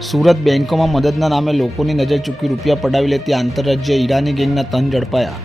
સુરત બેંકોમાં મદદના નામે લોકોની નજર ચૂકી રૂપિયા પડાવી લેતી આંતરરાજ્ય ઈરાની ગેંગના તન ઝડપાયા.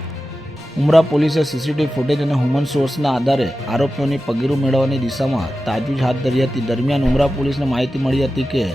ઉમરા પોલીસે સીસીટીવી ફૂટેજ અને હ્યુમન સોર્સના આધારે આરોપીઓની પગીરું મેળવવાની દિશામાં તાજવીજ હાથ ધરી હતી. દરમિયાન ઉમરા પોલીસને માહિતી મળી હતી કે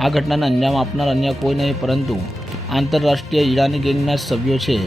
આ ઘટનાને અંજામ આપનાર અન્ય કોઈ નહીં, પરંતુ આંતરરાષ્ટ્રીય ઈરાની ગેંગના સભ્યો છે.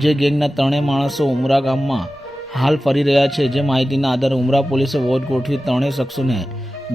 જે ગેંગના ત્રણેય માણસો ઉમરા ગામમાં હાલ ફરી રહ્યા છે જે માહિતીના આધારે ઉમરા પોલીસે વોચ ગોઠવી ત્રણેય શખ્સોને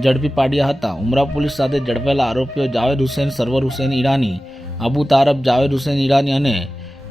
ઝડપી પાડ્યા હતા. ઉમરા પોલીસ સાથે ઝડપાયેલા આરોપીઓ જાવેદ હુસેન, સરવર હુસેન ઈરાની, અબુ તારબ, જાવેદ હુસેન ઈરાની અને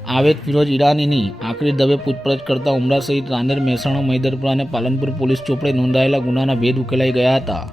આવેદ ફિરોજ ઈરાનીની આખરી દવે પૂછપરછ કરતા ઉમરા સહિત રાંદેર, મહેસાણા, મૈદરપુરા અને પાલનપુર પોલીસ ચોપડે નોંધાયેલા ગુનાના ભેદ ઉકેલાઈ ગયા હતા.